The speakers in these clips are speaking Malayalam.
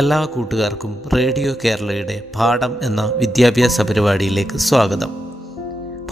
എല്ലാ കൂട്ടുകാർക്കും റേഡിയോ കേരളയുടെ പാഠം എന്ന വിദ്യാഭ്യാസ പരിപാടിയിലേക്ക് സ്വാഗതം.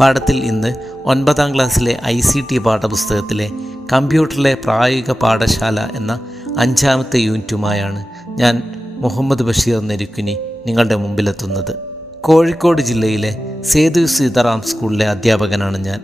പാഠത്തിൽ ഇന്ന് ഒൻപതാം ക്ലാസ്സിലെ ഐ സി ടി പാഠപുസ്തകത്തിലെ കമ്പ്യൂട്ടറിലെ പ്രായോഗിക പാഠശാല എന്ന അഞ്ചാമത്തെ യൂണിറ്റുമായാണ് ഞാൻ മുഹമ്മദ് ബഷീർ നെരുക്കുനി നിങ്ങളുടെ മുമ്പിലെത്തുന്നത്. കോഴിക്കോട് ജില്ലയിലെ സേതു സീതാറാം സ്കൂളിലെ അധ്യാപകനാണ് ഞാൻ.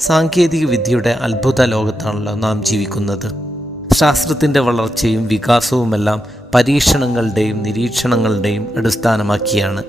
സാങ്കേതിക വിദ്യയുടെ അത്ഭുത ലോകത്താണല്ലോ നാം ജീവിക്കുന്നത്. ശാസ്ത്രത്തിന്റെ വളർച്ചയും വികാസവുമെല്ലാം പരീക്ഷണങ്ങളുടെയും നിരീക്ഷണങ്ങളുടെയും അടിസ്ഥാനമാക്കിയാണ്.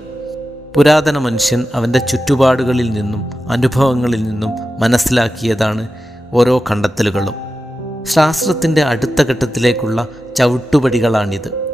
പുരാതന മനുഷ്യൻ അവന്റെ ചുറ്റുപാടുകളിൽ നിന്നും അനുഭവങ്ങളിൽ നിന്നും മനസ്സിലാക്കിയതാണ് ഓരോ കണ്ടെത്തലുകളും. ശാസ്ത്രത്തിന്റെ അടുത്ത ഘട്ടത്തിലേക്കുള്ള ചവിട്ടുപടികളാണിത്.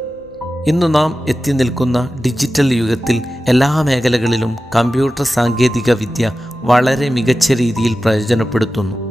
ഇന്ന് നാം എത്തി നിൽക്കുന്ന ഡിജിറ്റൽ യുഗത്തിൽ എല്ലാ മേഖലകളിലും കമ്പ്യൂട്ടർ സാങ്കേതിക വിദ്യ വളരെ മികച്ച രീതിയിൽ പ്രയോജനപ്പെടുത്തുന്നു.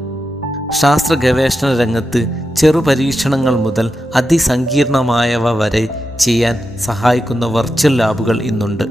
ശാസ്ത്ര ഗവേഷണ രംഗത്ത് ചെറു പരീക്ഷണങ്ങൾ മുതൽ അതിസങ്കീർണമായവ വരെ ചെയ്യാൻ സഹായിക്കുന്ന വെർച്വൽ ലാബുകൾ ഇന്നുണ്ട്.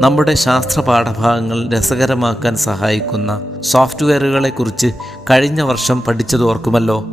നമ്മുടെ ശാസ്ത്ര പാഠഭാഗങ്ങൾ രസകരമാക്കാൻ സഹായിക്കുന്ന സോഫ്റ്റ്വെയറുകളെക്കുറിച്ച് കഴിഞ്ഞ വർഷം പഠിച്ചത് ഓർക്കുമല്ലോ?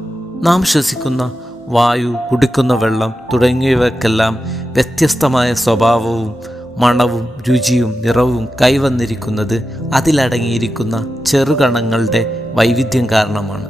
നാം ശ്വസിക്കുന്ന വായു കുടിക്കുന്ന വെള്ളം തുടങ്ങിയവയ്ക്കെല്ലാം വ്യത്യസ്തമായ സ്വഭാവവും മണവും രുചിയും നിറവും കൈവന്നിരിക്കുന്നത് അതിലടങ്ങിയിരിക്കുന്ന ചെറുകണങ്ങളുടെ വൈവിധ്യം കാരണമാണ്.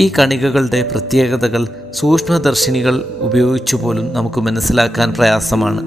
ഈ കണികകളുടെ പ്രത്യേകതകൾ സൂക്ഷ്മദർശിനികൾ ഉപയോഗിച്ചു പോലും നമുക്ക് മനസ്സിലാക്കാൻ പ്രയാസമാണ്.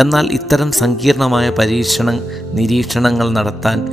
എന്നാൽ ഇത്തരം സങ്കീർണമായ പരീക്ഷണ നിരീക്ഷണങ്ങൾ നടത്താൻ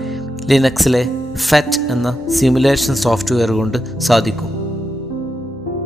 ലിനക്സിലെ ഫെറ്റ് എന്ന സിമുലേഷൻ സോഫ്റ്റ്വെയർ കൊണ്ട് സാധിക്കും.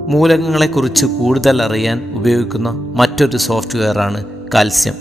മൂലകങ്ങളെക്കുറിച്ച് കൂടുതൽ അറിയാൻ ഉപയോഗിക്കുന്ന മറ്റൊരു സോഫ്റ്റ്വെയറാണ് കാൽസ്യം.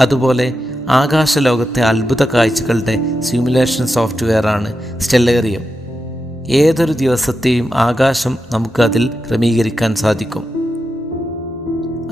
അതുപോലെ ആകാശലോകത്തെ അത്ഭുത കാഴ്ചകളുടെ സിമുലേഷൻ സോഫ്റ്റ്വെയറാണ് സ്റ്റെല്ലേറിയം ഏതൊരു ദിവസത്തെയും ആകാശം നമുക്ക് അതിൽ ക്രമീകരിക്കാൻ സാധിക്കും.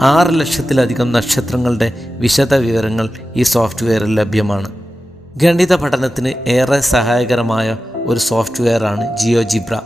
ആറ് ലക്ഷത്തിലധികം നക്ഷത്രങ്ങളുടെ വിശദ വിവരങ്ങൾ ഈ സോഫ്റ്റ്വെയറിൽ ലഭ്യമാണ്. ഗണിത പഠനത്തിന് ഏറെ സഹായകരമായ ഒരു സോഫ്റ്റ്വെയറാണ് ജിയോ ജിബ്ര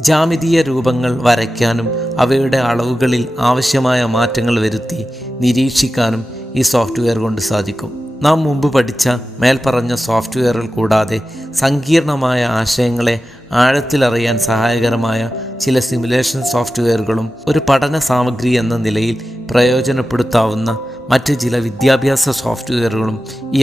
ജാമിതീയ രൂപങ്ങൾ വരയ്ക്കാനും അവയുടെ അളവുകളിൽ ആവശ്യമായ മാറ്റങ്ങൾ വരുത്തി നിരീക്ഷിക്കാനും ഈ സോഫ്റ്റ്വെയർ കൊണ്ട് സാധിക്കും. നാം മുമ്പ് പഠിച്ച മേൽപ്പറഞ്ഞ സോഫ്റ്റ്വെയറിൽ കൂടാതെ സങ്കീർണമായ ആശയങ്ങളെ ആഴത്തിലറിയാൻ സഹായകരമായ ചില സിമുലേഷൻ സോഫ്റ്റ്വെയറുകളും ഒരു പഠന സാമഗ്രി എന്ന നിലയിൽ പ്രയോജനപ്പെടുത്താവുന്ന മറ്റ് ചില വിദ്യാഭ്യാസ സോഫ്റ്റ്വെയറുകളും ഈ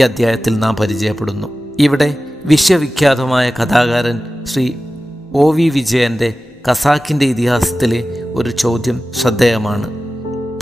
അധ്യായത്തിൽ നാം പരിചയപ്പെടുന്നു. ഇവിടെ വിശ്വവിഖ്യാതമായ കഥാകാരൻ ശ്രീ ഒ വി വിജയന്റെ കസാക്കിന്റെ ഇതിഹാസത്തിലെ ഒരു ചോദ്യം ശ്രദ്ധേയമാണ്.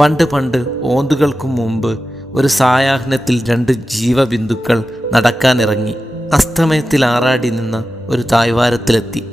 പണ്ട് പണ്ട് ഓന്തുകൾക്കും മുമ്പ് ഒരു സായാഹ്നത്തിൽ രണ്ട് ജീവബിന്ദുക്കൾ നടക്കാനിറങ്ങി അസ്തമയത്തിൽ ആറാടി നിന്ന് ഒരു തായ്വാരത്തിലെത്തി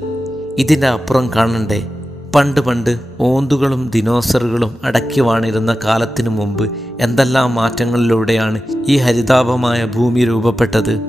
ഇതിന്റെ അപ്പുറം കാണണ്ടേ? പണ്ട് പണ്ട് ഓന്തുകളും ദിനോസറുകളും അടക്കി വാണിരുന്ന കാലത്തിനു മുമ്പ് എന്തെല്ലാം മാറ്റങ്ങളിലൂടെയാണ് ഈ ഹരിതാപമായ ഭൂമി രൂപപ്പെട്ടത്?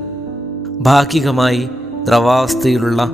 ഭാഗികമായി ദ്രവാവസ്ഥയിലുള്ള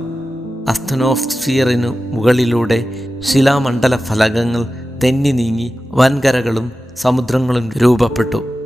അസ്തനോസ്ഫിയറിനു മുകളിലൂടെ ശിലാമണ്ഡല ഫലകങ്ങൾ തെന്നി നീങ്ങി വൻകരകളും സമുദ്രങ്ങളും രൂപപ്പെട്ടു.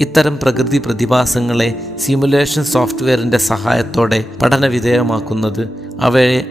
ഇത്തരം പ്രകൃതി പ്രതിഭാസങ്ങളെ സിമുലേഷൻ സോഫ്റ്റ്വെയറിന്റെ സഹായത്തോടെ പഠനവിധേയമാക്കുന്നത് അവയെ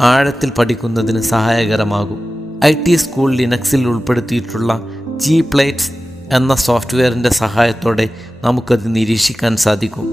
ആഴത്തിൽ പഠിക്കുന്നതിന് സഹായകരമാകും. ഐ ടി സ്കൂൾ ലിനക്സിൽ ഉൾപ്പെടുത്തിയിട്ടുള്ള ജി പ്ലേറ്റ്സ് എന്ന സോഫ്റ്റ്വെയറിന്റെ സഹായത്തോടെ നമുക്കത് നിരീക്ഷിക്കാൻ സാധിക്കും.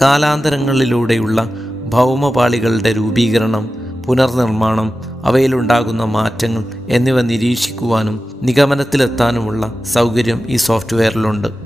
കാലാന്തരങ്ങളിലൂടെയുള്ള ഭൗമപാളികളുടെ രൂപീകരണം പുനർനിർമ്മാണം അവയിലുണ്ടാകുന്ന മാറ്റങ്ങൾ എന്നിവ നിരീക്ഷിക്കുവാനും നിഗമനത്തിലെത്താനുമുള്ള സൗകര്യം ഈ സോഫ്റ്റ്വെയറിലുണ്ട്.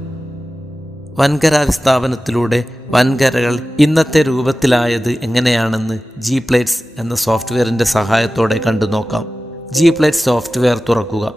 വൻകര വിസ്ഥാപനത്തിലൂടെ വൻകരകൾ ഇന്നത്തെ രൂപത്തിലായത് എങ്ങനെയാണെന്ന് ജി പ്ലേറ്റ്സ് എന്ന സോഫ്റ്റ്വെയറിന്റെ സഹായത്തോടെ കണ്ടു നോക്കാം. ജി പ്ലേറ്റ് സോഫ്റ്റ്വെയർ തുറക്കുക.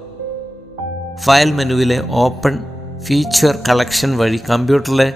ഫയൽ മെനുവിലെ ഓപ്പൺ ഫീച്ചർ കളക്ഷൻ വഴി കമ്പ്യൂട്ടറിലെ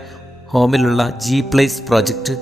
ഹോമിലുള്ള ജി പ്ലേറ്റ്സ് പ്രോജക്റ്റ്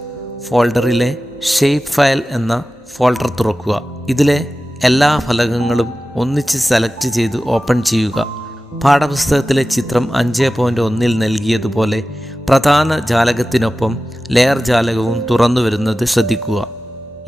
ഫോൾഡറിലെ ഷേപ്പ് ഫയൽ എന്ന ഫോൾഡർ തുറക്കുക. ഇതിലെ എല്ലാ ഫലകങ്ങളും ഒന്നിച്ച് സെലക്ട് ചെയ്ത് ഓപ്പൺ ചെയ്യുക. പാഠപുസ്തകത്തിലെ ചിത്രം അഞ്ച് പോയിന്റ് ഒന്നിൽ നൽകിയതുപോലെ പ്രധാന ജാലകത്തിനൊപ്പം ലെയർ ജാലകവും തുറന്നു വരുന്നത് ശ്രദ്ധിക്കുക.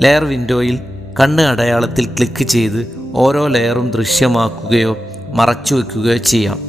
ലെയർ വിൻഡോയിൽ കണ്ണ് അടയാളത്തിൽ ക്ലിക്ക് ചെയ്ത് ഓരോ ലെയറും ദൃശ്യമാക്കുകയോ മറച്ചു വയ്ക്കുകയോ ചെയ്യാം.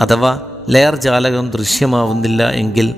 അഥവാ ലെയർ ജാലകം ദൃശ്യമാവുന്നില്ല എങ്കിൽ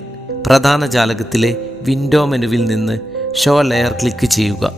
പ്രധാന ജാലകത്തിലെ വിൻഡോ മെനുവിൽ നിന്ന് ഷോ ലെയർ ക്ലിക്ക് ചെയ്യുക.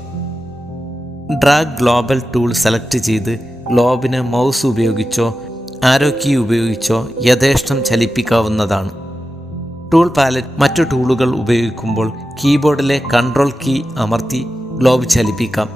ഡ്രാഗ് ഗ്ലോബൽ ടൂൾ സെലക്ട് ചെയ്ത് ഗ്ലോബിനെ മൗസ് ഉപയോഗിച്ചോ ആരോ കീ ഉപയോഗിച്ചോ യഥേഷ്ടം ചലിപ്പിക്കാവുന്നതാണ്. ടൂൾ പാലറ്റ് മറ്റു ടൂളുകൾ ഉപയോഗിക്കുമ്പോൾ കീബോർഡിലെ കൺട്രോൾ കീ അമർത്തി ഗ്ലോബ് ചലിപ്പിക്കാം.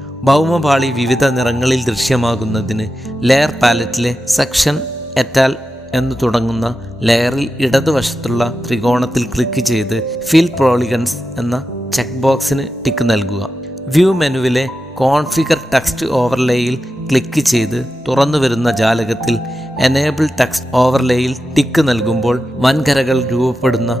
ഭൗമപാളി വിവിധ നിറങ്ങളിൽ ദൃശ്യമാകുന്നതിന് ലെയർ പാലറ്റിലെ സെക്ഷൻ എറ്റാൽ എന്ന് തുടങ്ങുന്ന ലെയറിൽ ഇടതുവശത്തുള്ള ത്രികോണത്തിൽ ക്ലിക്ക് ചെയ്ത് ഫിൽ പ്രോളിഗൻസ് എന്ന ചെക്ക് ബോക്സിന് ടിക്ക് നൽകുക. വ്യൂ മെനുവിലെ കോൺഫിഗർ ടെക്സ്റ്റ് ഓവർലേയിൽ ക്ലിക്ക് ചെയ്ത് തുറന്നു വരുന്ന ജാലകത്തിൽ എനേബിൾ ടെക്സ്റ്റ് ഓവർലേയിൽ ടിക്ക് നൽകുമ്പോൾ വൻകരകൾ രൂപപ്പെടുന്ന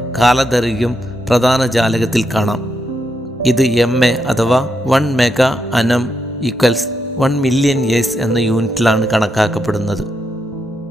കാലദൈർഘ്യം പ്രധാന ജാലകത്തിൽ കാണാം. ഇത് എം എ അഥവാ one mega annum equals one million years എന്ന യൂണിറ്റിലാണ് കണക്കാക്കപ്പെടുന്നത്.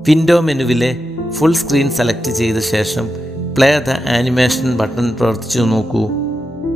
വിൻഡോ മെനുവിലെ ഫുൾ സ്ക്രീൻ സെലക്ട് ചെയ്ത ശേഷം പ്ലേ ദ ആനിമേഷൻ ബട്ടൺ പ്രവർത്തിച്ചു നോക്കൂ.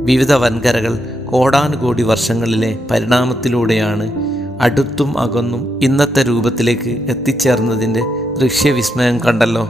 വിവിധ വൻകരകൾ കോടാനുകോടി വർഷങ്ങളിലെ പരിണാമത്തിലൂടെയാണ് അടുത്തും അകന്നും ഇന്നത്തെ രൂപത്തിലേക്ക് എത്തിച്ചേർന്നതിന്റെ ദൃശ്യവിസ്മയം കണ്ടല്ലോ.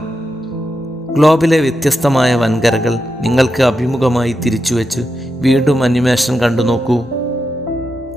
ഗ്ലോബിലെ വ്യത്യസ്തമായ വൻകരകൾ നിങ്ങൾക്ക് അഭിമുഖമായി തിരിച്ചുവെച്ച് വീണ്ടും അനിമേഷൻ കണ്ടു നോക്കൂ.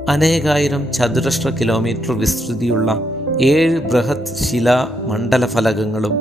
അനേകായിരം ചതുരശ്ര കിലോമീറ്റർ വിസ്തൃതിയുള്ള ഏഴ് ബൃഹത് ശിലാ മണ്ഡലഫലകങ്ങളും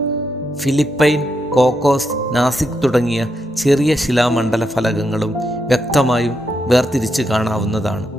ഫിലിപ്പൈൻ കോക്കോസ് നാസിക് തുടങ്ങിയ ചെറിയ ശിലാമണ്ഡല ഫലകങ്ങളും വ്യക്തമായും വേർതിരിച്ച് കാണാവുന്നതാണ്.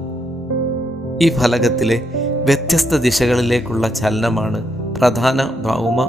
ഈ ഫലകത്തിലെ വ്യത്യസ്ത ദിശകളിലേക്കുള്ള ചലനമാണ് പ്രധാന ഭൗമ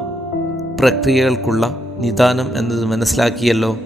പ്രക്രിയകൾക്കുള്ള നിദാനം എന്നത് മനസ്സിലാക്കിയല്ലോ.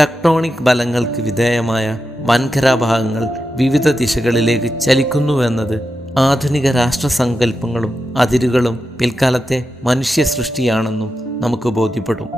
ടെക്ടോണിക് ബലങ്ങൾക്ക് വിധേയമായ വൻകരാഭാഗങ്ങൾ വിവിധ ദിശകളിലേക്ക് ചലിക്കുന്നുവെന്നത് ആധുനിക രാഷ്ട്രസങ്കല്പങ്ങളും അതിരുകളും പിൽക്കാലത്തെ മനുഷ്യ സൃഷ്ടിയാണെന്നും നമുക്ക് ബോധ്യപ്പെടും.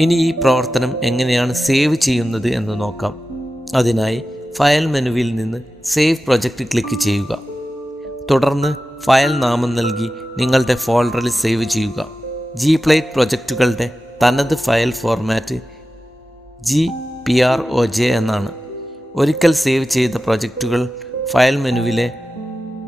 ഇനി ഈ പ്രവർത്തനം എങ്ങനെയാണ് സേവ് ചെയ്യുന്നത് എന്ന് നോക്കാം. അതിനായി ഫയൽ മെനുവിൽ നിന്ന് സേവ് പ്രൊജക്റ്റ് ക്ലിക്ക് ചെയ്യുക. തുടർന്ന് ഫയൽ നാമം നൽകി നിങ്ങളുടെ ഫോൾഡറിൽ സേവ് ചെയ്യുക. ജി പ്ലേറ്റ് പ്രൊജക്റ്റുകളുടെ തനത് file format G P R O J എന്നാണ്. ഒരിക്കൽ സേവ് ചെയ്ത പ്രൊജക്റ്റുകൾ ഫയൽ മെനുവിലെ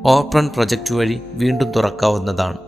ഓപ്പൺ പ്രൊജക്റ്റ് വഴി വീണ്ടും തുറക്കാവുന്നതാണ്.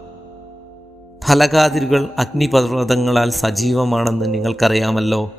ഫലകാതിരുകൾ അഗ്നിപർവതങ്ങളാൽ സജീവമാണെന്ന് നിങ്ങൾക്കറിയാമല്ലോ.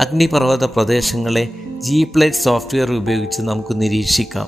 അഗ്നിപർവത പ്രദേശങ്ങളെ ജി പ്ലേറ്റ് സോഫ്റ്റ്വെയർ ഉപയോഗിച്ച് നമുക്ക് നിരീക്ഷിക്കാം.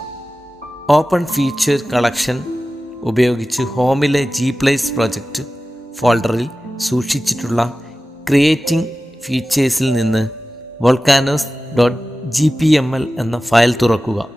ഓപ്പൺ ഫീച്ചർ കളക്ഷൻ ഉപയോഗിച്ച് ഹോമിലെ ജി പ്ലേസ് പ്രൊജക്റ്റ് ഫോൾഡറിൽ സൂക്ഷിച്ചിട്ടുള്ള ക്രിയേറ്റിംഗ് ഫീച്ചേഴ്സിൽ നിന്ന് volcanoes dot G P M L എന്ന ഫയൽ തുറക്കുക.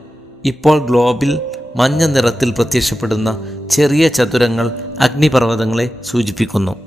ഇപ്പോൾ ഗ്ലോബിൽ മഞ്ഞ നിറത്തിൽ പ്രത്യക്ഷപ്പെടുന്ന ചെറിയ ചതുരങ്ങൾ അഗ്നിപർവതങ്ങളെ സൂചിപ്പിക്കുന്നു.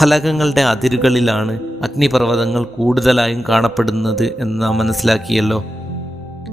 ഫലകങ്ങളുടെ അതിരുകളിലാണ് അഗ്നിപർവതങ്ങൾ കൂടുതലായും കാണപ്പെടുന്നത് എന്ന് നാം മനസ്സിലാക്കിയല്ലോ.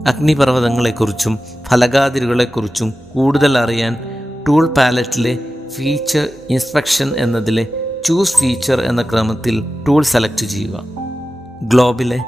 അഗ്നിപർവതങ്ങളെക്കുറിച്ചും ഫലകാതിരുകളെക്കുറിച്ചും കൂടുതൽ അറിയാൻ ടൂൾ പാലറ്റിലെ ഫീച്ചർ ഇൻസ്പെക്ഷൻ എന്നതിലെ ചൂസ് ഫീച്ചർ എന്ന ക്രമത്തിൽ ടൂൾ സെലക്ട് ചെയ്യുക. ഗ്ലോബിലെ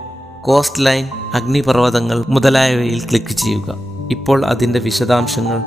കോസ്റ്റ് ലൈൻ അഗ്നിപർവതങ്ങൾ മുതലായവയിൽ ക്ലിക്ക് ചെയ്യുക. ഇപ്പോൾ അതിന്റെ വിശദാംശങ്ങൾ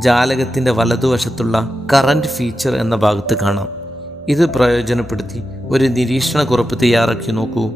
ജാലകത്തിന്റെ വലതുവശത്തുള്ള കറന്റ് ഫീച്ചർ എന്ന ഭാഗത്ത് കാണാം. ഇത് പ്രയോജനപ്പെടുത്തി ഒരു നിരീക്ഷണ നിരീക്ഷണക്കുറിപ്പ് തയ്യാറാക്കി നോക്കൂ.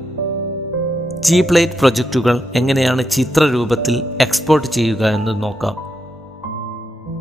ജി പ്ലേറ്റ് പ്രൊജക്റ്റുകൾ എങ്ങനെയാണ് ചിത്രരൂപത്തിൽ എക്സ്പോർട്ട് ചെയ്യുക എന്ന് നോക്കാം.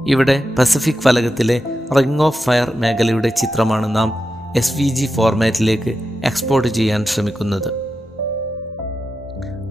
ഇവിടെ പസഫിക് ഫലകത്തിലെ റിംഗ് ഓഫ് ഫയർ മേഖലയുടെ ചിത്രമാണ് നാം എസ് വി ജി ഫോർമാറ്റിലേക്ക് എക്സ്പോർട്ട് ചെയ്യാൻ ശ്രമിക്കുന്നത്.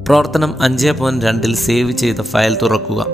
പ്രവർത്തനം അഞ്ച് പോയിന്റ് രണ്ടിൽ സേവ് ചെയ്ത ഫയൽ തുറക്കുക.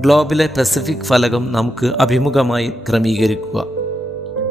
ഗ്ലോബിലെ പസഫിക് ഫലകം നമുക്ക് അഭിമുഖമായി ക്രമീകരിക്കുക.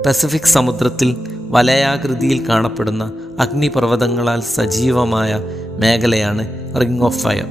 പസഫിക് സമുദ്രത്തിൽ വലയാകൃതിയിൽ കാണപ്പെടുന്ന അഗ്നിപർവതങ്ങളാൽ സജീവമായ മേഖലയാണ് റിംഗ് ഓഫ് ഫയർ.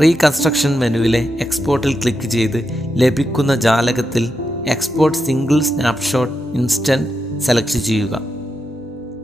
റീകൺസ്ട്രക്ഷൻ മെനുവിലെ എക്സ്പോർട്ടിൽ ക്ലിക്ക് ചെയ്ത് ലഭിക്കുന്ന ജാലകത്തിൽ export single snapshot instant select ചെയ്യുക.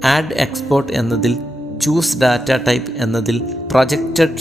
ആഡ് എക്സ്പോർട്ട് എന്നതിൽ ചൂസ് ഡാറ്റ ടൈപ്പ് എന്നതിൽ പ്രൊജക്റ്റഡ്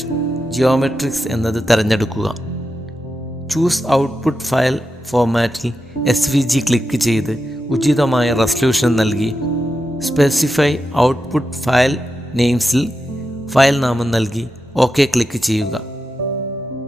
ജിയോമെട്രിക്സ് എന്നത് തിരഞ്ഞെടുക്കുക. ചൂസ് ഔട്ട്പുട്ട് ഫയൽ ഫോർമാറ്റിൽ എസ് വി ജി ക്ലിക്ക് ചെയ്ത് ഉചിതമായ റെസൊല്യൂഷൻ നൽകി സ്പെസിഫൈ ഔട്ട്പുട്ട് ഫയൽ നെയിംസിൽ ഫയൽ നാമം നൽകി ഓക്കെ ക്ലിക്ക് ചെയ്യുക.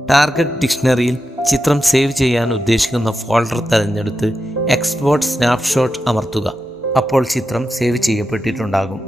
ടാർഗറ്റ് ഡിക്ഷണറിയിൽ ചിത്രം സേവ് ചെയ്യാൻ ഉദ്ദേശിക്കുന്ന ഫോൾഡർ തിരഞ്ഞെടുത്ത് എക്സ്പോർട്ട് സ്നാപ്ഷോട്ട് അമർത്തുക. അപ്പോൾ ചിത്രം സേവ് ചെയ്യപ്പെട്ടിട്ടുണ്ടാകും.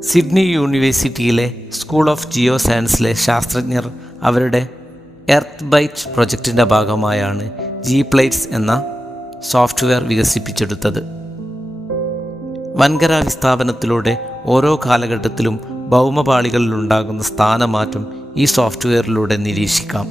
സിഡ്നി യൂണിവേഴ്സിറ്റിയിലെ സ്കൂൾ ഓഫ് ജിയോ സയൻസിലെ ശാസ്ത്രജ്ഞർ അവരുടെ എർത്ത് ബൈറ്റ് പ്രൊജക്റ്റിന്റെ ഭാഗമായാണ് ജി പ്ലേറ്റ്സ് എന്ന സോഫ്റ്റ്വെയർ വികസിപ്പിച്ചെടുത്തത്. വൻകര വിസ്ഥാപനത്തിലൂടെ ഓരോ കാലഘട്ടത്തിലും ഭൗമപാളികളിലുണ്ടാകുന്ന സ്ഥാനമാറ്റം ഈ സോഫ്റ്റ്വെയറിലൂടെ നിരീക്ഷിക്കാം.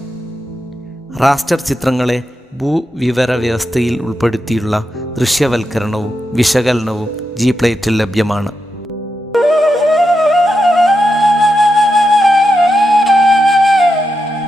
റാസ്റ്റർ ചിത്രങ്ങളെ ഭൂവിവര വ്യവസ്ഥയിൽ ഉൾപ്പെടുത്തിയുള്ള ദൃശ്യവൽക്കരണവും വിശകലനവും ജി പ്ലേറ്റിൽ ലഭ്യമാണ്.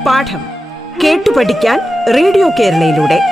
പാഠം കേട്ടു പഠിക്കാൻ റേഡിയോ കേരളയിലൂടെ.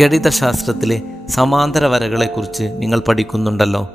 ഗണിതശാസ്ത്രത്തിലെ സമാന്തര വരകളെക്കുറിച്ച് നിങ്ങൾ പഠിക്കുന്നുണ്ടല്ലോ.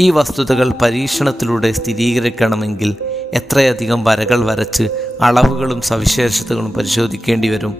ഈ വസ്തുതകൾ പരീക്ഷണത്തിലൂടെ സ്ഥിരീകരിക്കണമെങ്കിൽ എത്രയധികം വരകൾ വരച്ച് അളവുകളും സവിശേഷതകളും പരിശോധിക്കേണ്ടി വരും.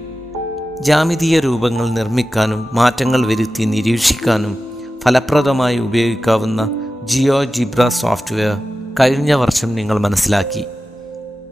ജാമിതീയ രൂപങ്ങൾ നിർമ്മിക്കാനും മാറ്റങ്ങൾ വരുത്തി നിരീക്ഷിക്കാനും ഫലപ്രദമായി ഉപയോഗിക്കാവുന്ന ജിയോ ജിബ്ര സോഫ്റ്റ്വെയർ കഴിഞ്ഞ വർഷം നിങ്ങൾ മനസ്സിലാക്കി.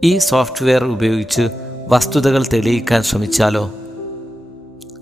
ഈ സോഫ്റ്റ്വെയർ ഉപയോഗിച്ച് വസ്തുതകൾ തെളിയിക്കാൻ ശ്രമിച്ചാലോ?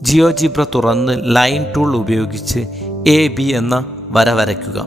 ജിയോജിബ്ര തുറന്ന് ലൈൻ ടൂൾ ഉപയോഗിച്ച് എ ബി എന്ന വര വരയ്ക്കുക.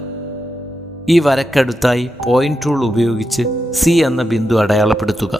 ഈ വരക്കടുത്തായി പോയിന്റ് ടൂൾ ഉപയോഗിച്ച് സി എന്ന ബിന്ദു അടയാളപ്പെടുത്തുക.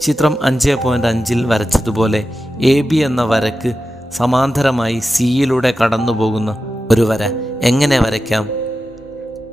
ചിത്രം അഞ്ച് പോയിന്റ് അഞ്ചിൽ വരച്ചതുപോലെ എ ബി എന്ന വരക്ക് സമാന്തരമായി സിയിലൂടെ കടന്നു പോകുന്ന ഒരു വര എങ്ങനെ വരയ്ക്കാം?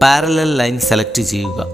പാരലൽ ലൈൻ സെലക്ട് ചെയ്യുക.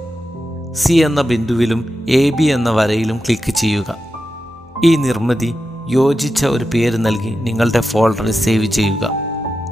സി എന്ന ബിന്ദുവിലും എ ബി എന്ന വരയിലും ക്ലിക്ക് ചെയ്യുക. ഈ നിർമ്മിതി യോജിച്ച ഒരു പേര് നൽകി നിങ്ങളുടെ ഫോൾഡറിൽ സേവ് ചെയ്യുക.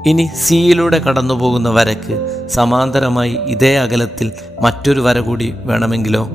ഇനി സിയിലൂടെ കടന്നുപോകുന്ന വരക്ക് സമാന്തരമായി ഇതേ അകലത്തിൽ മറ്റൊരു വര കൂടി വേണമെങ്കിലോ?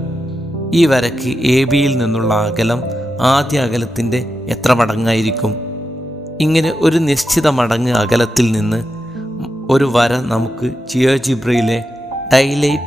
ഈ വരക്ക് എ ബിയിൽ നിന്നുള്ള അകലം ആദ്യ അകലത്തിന്റെ എത്ര മടങ്ങായിരിക്കും? ഇങ്ങനെ ഒരു നിശ്ചിത മടങ്ങ് അകലത്തിൽ നിന്ന് ഒരു വര നമുക്ക് ജിയോജിബ്രയിലെ ഡൈലൈറ്റ്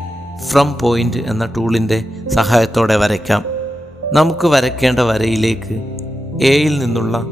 ഫ്രം പോയിന്റ് എന്ന ടൂളിന്റെ സഹായത്തോടെ വരയ്ക്കാം. നമുക്ക് വരയ്ക്കേണ്ട വരയിലേക്ക് എയിൽ നിന്നുള്ള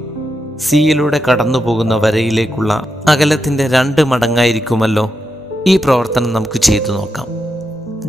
സിയിലൂടെ കടന്നു പോകുന്ന വരയിലേക്കുള്ള അകലത്തിന്റെ രണ്ട് മടങ്ങായിരിക്കുമല്ലോ ഈ പ്രവർത്തനം നമുക്ക് ചെയ്തു നോക്കാം.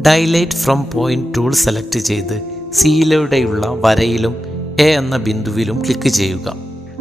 Dilate from point tool select ചെയ്ത് സിയിലൂടെയുള്ള വരയിലും എ എന്ന ബിന്ദുവിലും ക്ലിക്ക് ചെയ്യുക.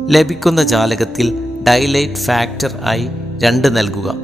ലഭിക്കുന്ന ജാലകത്തിൽ ഡൈലൈറ്റ് ഫാക്ടർ ആയി രണ്ട് നൽകുക.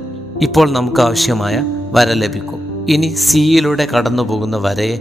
ഇപ്പോൾ നമുക്ക് ആവശ്യമായ വര ലഭിക്കും. ഇനി സിയിലൂടെ കടന്നു പോകുന്ന വരയെ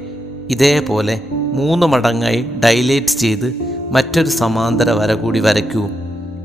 ഇതേപോലെ മൂന്ന് മടങ്ങായി ഡൈലൈറ്റ് ചെയ്ത് മറ്റൊരു സമാന്തര വര കൂടി വരയ്ക്കൂ.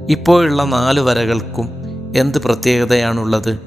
ഇപ്പോഴുള്ള നാല് വരകൾക്കും എന്ത് പ്രത്യേകതയാണുള്ളത്?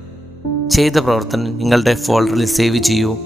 ചെയ്ത പ്രവർത്തനം നിങ്ങളുടെ ഫോൾഡറിൽ സേവ് ചെയ്യൂ.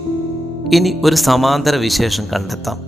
ഇനി ഒരു സമാന്തര വിശേഷം കണ്ടെത്താം.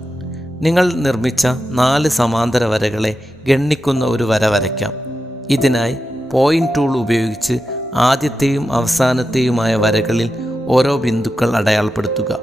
നിങ്ങൾ നിർമ്മിച്ച നാല് സമാന്തര വരകളെ ഗണ്ണിക്കുന്ന ഒരു വര വരയ്ക്കാം. ഇതിനായി പോയിന്റ് ടൂൾ ഉപയോഗിച്ച് ആദ്യത്തെയും അവസാനത്തെയുമായ വരകളിൽ ഓരോ ബിന്ദുക്കൾ അടയാളപ്പെടുത്തുക.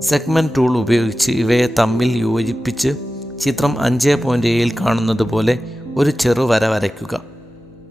സെഗ്മെന്റ് ടൂൾ ഉപയോഗിച്ച് ഇവയെ തമ്മിൽ യോജിപ്പിച്ച് ചിത്രം അഞ്ച് പോയിന്റ് ഏഴിൽ കാണുന്നത് പോലെ ഒരു ചെറുവര വരയ്ക്കുക.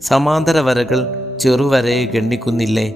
സമാന്തര വരകൾ ചെറുവരയെ ഗണ്ണിക്കുന്നില്ലേ?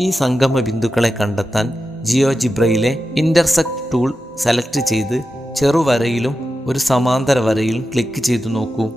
ഈ സംഗമ ബിന്ദുക്കളെ കണ്ടെത്താൻ ജിയോജിബ്രയിലെ ഇന്റർസെക്ട് ടൂൾ സെലക്ട് ചെയ്ത് ചെറുവരയിലും ഒരു സമാന്തര വരയിലും ക്ലിക്ക് ചെയ്തു നോക്കൂ.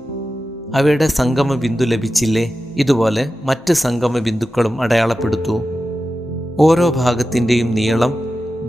അവയുടെ സംഗമ ബിന്ദു ലഭിച്ചില്ലേ? ഇതുപോലെ മറ്റ് സംഗമ ബിന്ദുക്കളും അടയാളപ്പെടുത്തൂ. ഓരോ ഭാഗത്തിന്റെയും നീളം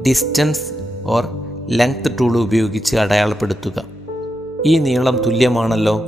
ഡിസ്റ്റൻസ് ഓർ ലെങ്ത് ടൂൾ ഉപയോഗിച്ച് അടയാളപ്പെടുത്തുക. ഈ നീളം തുല്യമാണല്ലോ.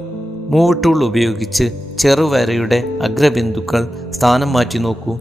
മൂവ് ടൂൾ ഉപയോഗിച്ച് ചെറുവരയുടെ അഗ്രബിന്ദുക്കൾ സ്ഥാനം മാറ്റി നോക്കൂ.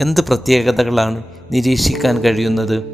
എന്ത് പ്രത്യേകതകളാണ് നിരീക്ഷിക്കാൻ കഴിയുന്നത്?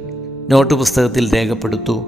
നോട്ട് പുസ്തകത്തിൽ രേഖപ്പെടുത്തൂ.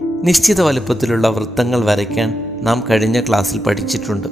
നിശ്ചിത വലുപ്പത്തിലുള്ള വൃത്തങ്ങൾ വരയ്ക്കാൻ നാം കഴിഞ്ഞ ക്ലാസ്സിൽ പഠിച്ചിട്ടുണ്ട്.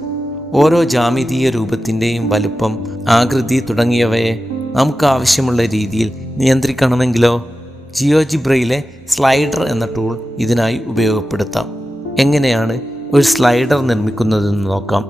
ഓരോ ജാമിതീയ രൂപത്തിന്റെയും വലുപ്പം ആകൃതി തുടങ്ങിയവയെ നമുക്ക് ആവശ്യമുള്ള രീതിയിൽ നിയന്ത്രിക്കണമെങ്കിലോ? ജിയോജിബ്രയിലെ സ്ലൈഡർ എന്ന ടൂൾ ഇതിനായി ഉപയോഗപ്പെടുത്താം. എങ്ങനെയാണ് ഒരു സ്ലൈഡർ നിർമ്മിക്കുന്നതെന്ന് നോക്കാം.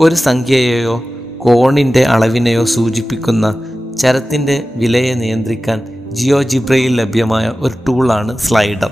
ഒരു സംഖ്യയെയോ കോണിന്റെ അളവിനെയോ സൂചിപ്പിക്കുന്ന ചരത്തിന്റെ വിലയെ നിയന്ത്രിക്കാൻ ജിയോ ജിബ്രയിൽ ലഭ്യമായ ഒരു ടൂളാണ് സ്ലൈഡർ.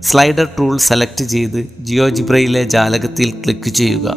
സ്ലൈഡർ ടൂൾ സെലക്ട് ചെയ്ത് ജിയോ ജിബ്രയിലെ ജാലകത്തിൽ ക്ലിക്ക് ചെയ്യുക.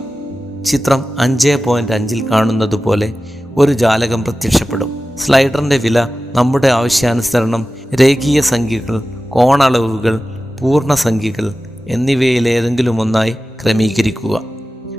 ചിത്രം അഞ്ച് പോയിന്റ് അഞ്ചിൽ കാണുന്നത് പോലെ ഒരു ജാലകം പ്രത്യക്ഷപ്പെടും. സ്ലൈഡറിന്റെ വില നമ്മുടെ ആവശ്യാനുസരണം രേഖീയ സംഖ്യകൾ കോണളവുകൾ പൂർണസംഖ്യകൾ എന്നിവയിലേതെങ്കിലും ഒന്നായി ക്രമീകരിക്കുക.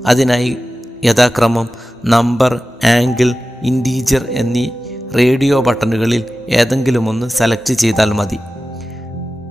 അതിനായി യഥാക്രമം നമ്പർ ആംഗിൾ ഇന്റീജർ എന്നീ റേഡിയോ ബട്ടണുകളിൽ ഏതെങ്കിലും ഒന്ന് സെലക്ട് ചെയ്താൽ മതി.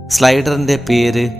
സ്ലൈഡറിന്റെ പേര്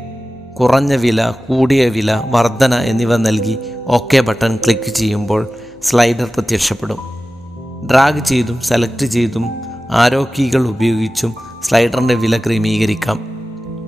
കുറഞ്ഞ വില കൂടിയ വില വർധന എന്നിവ നൽകി ഓക്കെ ബട്ടൺ ക്ലിക്ക് ചെയ്യുമ്പോൾ സ്ലൈഡർ പ്രത്യക്ഷപ്പെടും. ഡ്രാഗ് ചെയ്തും സെലക്ട് ചെയ്തും ആരോ കീകൾ ഉപയോഗിച്ചും സ്ലൈഡറിന്റെ വില ക്രമീകരിക്കാം.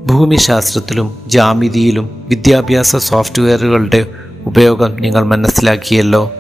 ഭൂമിശാസ്ത്രത്തിലും ജാമിതിയിലും വിദ്യാഭ്യാസ സോഫ്റ്റ്വെയറുകളുടെ ഉപയോഗം നിങ്ങൾ മനസ്സിലാക്കിയല്ലോ.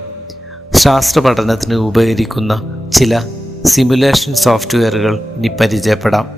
ശാസ്ത്ര പഠനത്തിന് ഉപകരിക്കുന്ന ചില സിമുലേഷൻ സോഫ്റ്റ്വെയറുകൾ ഇനി പരിചയപ്പെടാം.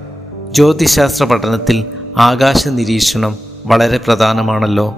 ജ്യോതിശാസ്ത്ര പഠനത്തിൽ ആകാശ നിരീക്ഷണം വളരെ പ്രധാനമാണല്ലോ.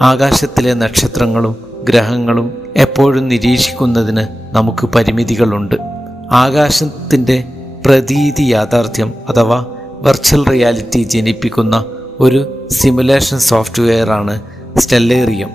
ആകാശത്തിലെ നക്ഷത്രങ്ങളും ഗ്രഹങ്ങളും എപ്പോഴും നിരീക്ഷിക്കുന്നതിന് നമുക്ക് പരിമിതികളുണ്ട്. ആകാശത്തിന്റെ പ്രതീതി യാഥാർത്ഥ്യം അഥവാ വെർച്വൽ റിയാലിറ്റി ജനിപ്പിക്കുന്ന ഒരു സിമുലേഷൻ സോഫ്റ്റ്വെയറാണ് സ്റ്റെല്ലേറിയം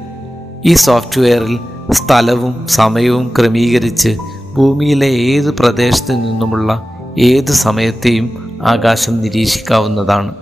ഈ സോഫ്റ്റ്വെയറിൽ സ്ഥലവും സമയവും ക്രമീകരിച്ച് ഭൂമിയിലെ ഏത് പ്രദേശത്തു നിന്നുമുള്ള ഏത് സമയത്തെയും ആകാശം നിരീക്ഷിക്കാവുന്നതാണ്.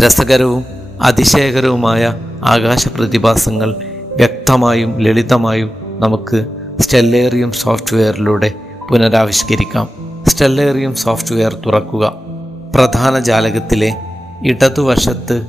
രസകരവും അതിശയകരവുമായ ആകാശ പ്രതിഭാസങ്ങൾ വ്യക്തമായും ലളിതമായും നമുക്ക് സ്റ്റെല്ലേറിയം സോഫ്റ്റ്വെയറിലൂടെ പുനരാവിഷ്കരിക്കാം. സ്റ്റെല്ലേറിയം സോഫ്റ്റ്വെയർ തുറക്കുക. പ്രധാന ജാലകത്തിലെ ഇടതുവശത്ത്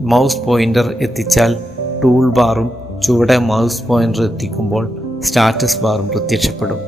മൗസ് പോയിന്റർ എത്തിച്ചാൽ ടൂൾ ബാറും ചുവടെ മൗസ് പോയിന്റർ എത്തിക്കുമ്പോൾ സ്റ്റാറ്റസ് ബാറും പ്രത്യക്ഷപ്പെടും.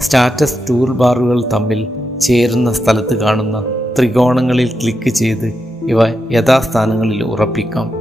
സ്റ്റാറ്റസ് ടൂൾ ബാറുകൾ തമ്മിൽ ചേരുന്ന സ്ഥലത്ത് കാണുന്ന ത്രികോണങ്ങളിൽ ക്ലിക്ക് ചെയ്ത് ഇവ യഥാസ്ഥാനങ്ങളിൽ ഉറപ്പിക്കാം.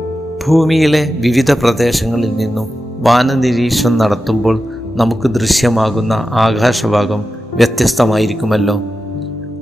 ഭൂമിയിലെ വിവിധ പ്രദേശങ്ങളിൽ നിന്നും വാനനിരീക്ഷണം നടത്തുമ്പോൾ നമുക്ക് ദൃശ്യമാകുന്ന ആകാശഭാഗം വ്യത്യസ്തമായിരിക്കുമല്ലോ.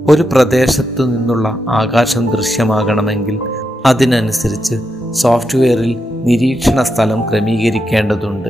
ഒരു പ്രദേശത്തു നിന്നുള്ള ആകാശം ദൃശ്യമാകണമെങ്കിൽ അതിനനുസരിച്ച് സോഫ്റ്റ്വെയറിൽ നിരീക്ഷണ സ്ഥലം ക്രമീകരിക്കേണ്ടതുണ്ട്.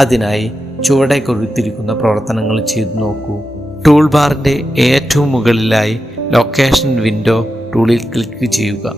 അതിനായി ചുവടെ കൊടുത്തിരിക്കുന്ന പ്രവർത്തനങ്ങൾ ചെയ്തു നോക്കൂ. ടൂൾ ബാറിന്റെ ഏറ്റവും മുകളിലായി ലൊക്കേഷൻ വിൻഡോ ടൂളിൽ ക്ലിക്ക് ചെയ്യുക.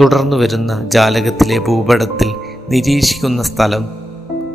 തുടർന്ന് വരുന്ന ജാലകത്തിലെ ഭൂപടത്തിൽ നിരീക്ഷിക്കുന്ന സ്ഥലം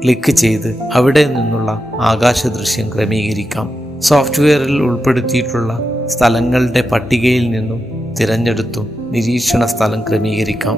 ക്ലിക്ക് ചെയ്ത് അവിടെ നിന്നുള്ള ആകാശ ദൃശ്യം ക്രമീകരിക്കാം. സോഫ്റ്റ്വെയറിൽ ഉൾപ്പെടുത്തിയിട്ടുള്ള സ്ഥലങ്ങളുടെ പട്ടികയിൽ നിന്നും തിരഞ്ഞെടുത്തും നിരീക്ഷണ സ്ഥലം ക്രമീകരിക്കാം.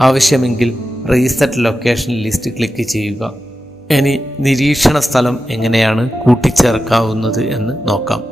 ആവശ്യമെങ്കിൽ റീസെറ്റ് ലൊക്കേഷൻ ലിസ്റ്റ് ക്ലിക്ക് ചെയ്യുക. ഇനി നിരീക്ഷണ സ്ഥലം എങ്ങനെയാണ് കൂട്ടിച്ചേർക്കാവുന്നത് എന്ന് നോക്കാം.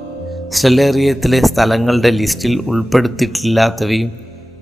സ്റ്റെല്ലേറിയത്തിലെ സ്ഥലങ്ങളുടെ ലിസ്റ്റിൽ ഉൾപ്പെടുത്തിയിട്ടില്ലാത്തവയും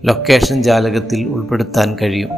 ലൊക്കേഷൻ ജാലകത്തിൽ ഉൾപ്പെടുത്താൻ കഴിയും.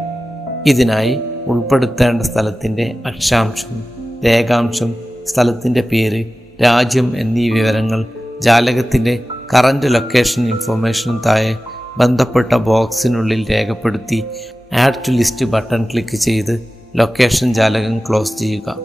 ഇതിനായി ഉൾപ്പെടുത്തേണ്ട സ്ഥലത്തിന്റെ അക്ഷാംശം രേഖാംശം സ്ഥലത്തിന്റെ പേര് രാജ്യം എന്നീ വിവരങ്ങൾ ജാലകത്തിന്റെ കറന്റ് ലൊക്കേഷൻ ഇൻഫർമേഷനും താഴെ ബന്ധപ്പെട്ട ബോക്സിനുള്ളിൽ രേഖപ്പെടുത്തി add to list button click ചെയ്ത് ലൊക്കേഷൻ ജാലകം ക്ലോസ് ചെയ്യുക.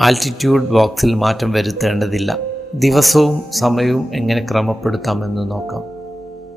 ആൾട്ടിറ്റ്യൂഡ് ബോക്സിൽ മാറ്റം വരുത്തേണ്ടതില്ല. ദിവസവും സമയവും എങ്ങനെ ക്രമപ്പെടുത്താമെന്ന് നോക്കാം.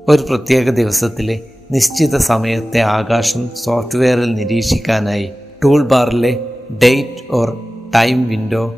ഒരു പ്രത്യേക ദിവസത്തിലെ നിശ്ചിത സമയത്തെ ആകാശം സോഫ്റ്റ്വെയറിൽ നിരീക്ഷിക്കാനായി tool bar date or time window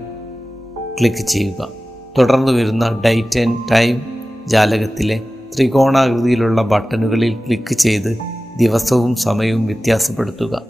click ചെയ്യുക. തുടർന്ന് വരുന്ന ഡേറ്റ് ആൻഡ് ടൈം ജാലകത്തിലെ ത്രികോണാകൃതിയിലുള്ള ബട്ടണുകളിൽ ക്ലിക്ക് ചെയ്ത് ദിവസവും സമയവും വ്യത്യാസപ്പെടുത്തുക.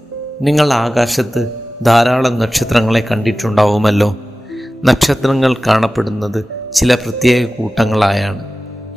നിങ്ങൾ ആകാശത്ത് ധാരാളം നക്ഷത്രങ്ങളെ കണ്ടിട്ടുണ്ടാവുമല്ലോ. നക്ഷത്രങ്ങൾ കാണപ്പെടുന്നത് ചില പ്രത്യേക കൂട്ടങ്ങളായാണ്.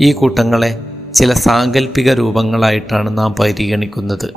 ഈ കൂട്ടങ്ങളെ ചില സാങ്കല്പിക രൂപങ്ങളായിട്ടാണ് നാം പരിഗണിക്കുന്നത്.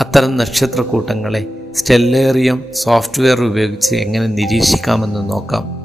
അത്തരം നക്ഷത്രക്കൂട്ടങ്ങളെ സ്റ്റെല്ലേറിയം സോഫ്റ്റ്വെയർ ഉപയോഗിച്ച് എങ്ങനെ നിരീക്ഷിക്കാമെന്ന് നോക്കാം.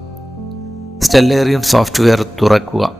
സ്റ്റെല്ലേറിയം സോഫ്റ്റ്വെയർ തുറക്കുക.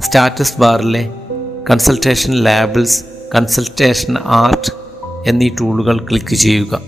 Status bar constellation labels constellation art എന്നീ ടൂളുകൾ ക്ലിക്ക് ചെയ്യുക.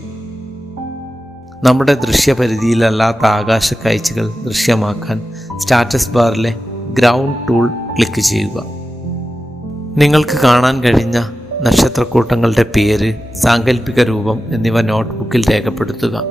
നമ്മുടെ ദൃശ്യപരിധിയിലല്ലാത്ത ആകാശ കാഴ്ചകൾ ദൃശ്യമാക്കാൻ status bar ground tool click ചെയ്യുക. നിങ്ങൾക്ക് കാണാൻ കഴിഞ്ഞ നക്ഷത്രക്കൂട്ടങ്ങളുടെ പേര് സാങ്കല്പിക രൂപം എന്നിവ നോട്ട്ബുക്കിൽ രേഖപ്പെടുത്തുക.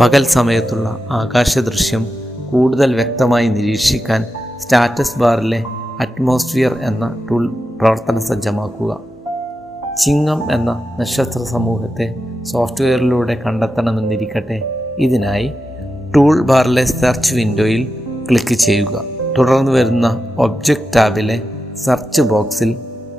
പകൽ സമയത്തുള്ള ആകാശ ദൃശ്യം കൂടുതൽ വ്യക്തമായി നിരീക്ഷിക്കാൻ സ്റ്റാറ്റസ് ബാറിലെ അറ്റ്മോസ്ഫിയർ എന്ന ടൂൾ പ്രവർത്തന സജ്ജമാക്കുക. ചിങ്ങം എന്ന നക്ഷത്ര സമൂഹത്തെ സോഫ്റ്റ്വെയറിലൂടെ കണ്ടെത്തണമെന്നിരിക്കട്ടെ. ഇതിനായി ടൂൾ ബാറിലെ സെർച്ച് വിൻഡോയിൽ ക്ലിക്ക് ചെയ്യുക. തുടർന്ന് വരുന്ന ഒബ്ജക്റ്റ് ടാബിലെ സെർച്ച് ബോക്സിൽ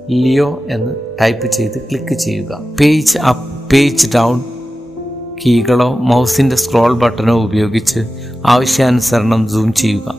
ലിയോ എന്ന് ടൈപ്പ് ചെയ്ത് ക്ലിക്ക് ചെയ്യുക. പേജ് അപ്പ് പേജ് ഡൗൺ കീകളോ മൗസിന്റെ സ്ക്രോൾ ബട്ടണോ ഉപയോഗിച്ച് ആവശ്യാനുസരണം സൂം ചെയ്യുക.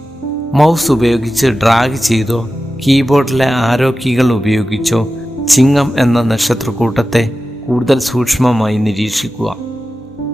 മൗസ് ഉപയോഗിച്ച് ഡ്രാഗ് ചെയ്തോ കീബോർഡിലെ ആരോ കീകൾ ഉപയോഗിച്ചോ ചിങ്ങം എന്ന നക്ഷത്രക്കൂട്ടത്തെ കൂടുതൽ സൂക്ഷ്മമായി നിരീക്ഷിക്കുക.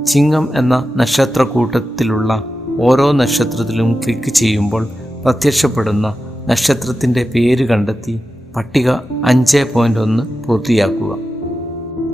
ചിങ്ങം എന്ന നക്ഷത്രക്കൂട്ടത്തിലുള്ള ഓരോ നക്ഷത്രത്തിലും ക്ലിക്ക് ചെയ്യുമ്പോൾ പ്രത്യക്ഷപ്പെടുന്ന നക്ഷത്രത്തിന്റെ പേര് കണ്ടെത്തി പട്ടിക അഞ്ച് പോയിന്റ് ഒന്ന് പൂർത്തിയാക്കുക.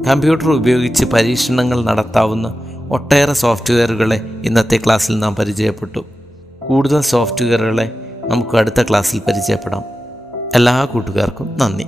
കമ്പ്യൂട്ടർ ഉപയോഗിച്ച് പരീക്ഷണങ്ങൾ നടത്താവുന്ന ഒട്ടേറെ സോഫ്റ്റ്വെയറുകളെ ഇന്നത്തെ ക്ലാസ്സിൽ നാം പരിചയപ്പെട്ടു. കൂടുതൽ സോഫ്റ്റ്വെയറുകളെ നമുക്ക് അടുത്ത ക്ലാസ്സിൽ പരിചയപ്പെടാം. എല്ലാ കൂട്ടുകാർക്കും നന്ദി.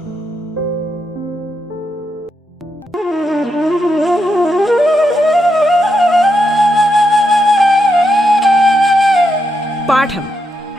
പാഠം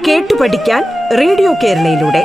കേട്ടു പഠിക്കാൻ റേഡിയോ കേരളയിലൂടെ.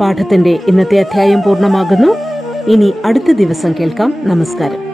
പാഠത്തിന്റെ ഇന്നത്തെ അധ്യായം പൂർണമാകുന്നു. ഇനി അടുത്ത ദിവസം കേൾക്കാം. നമസ്കാരം.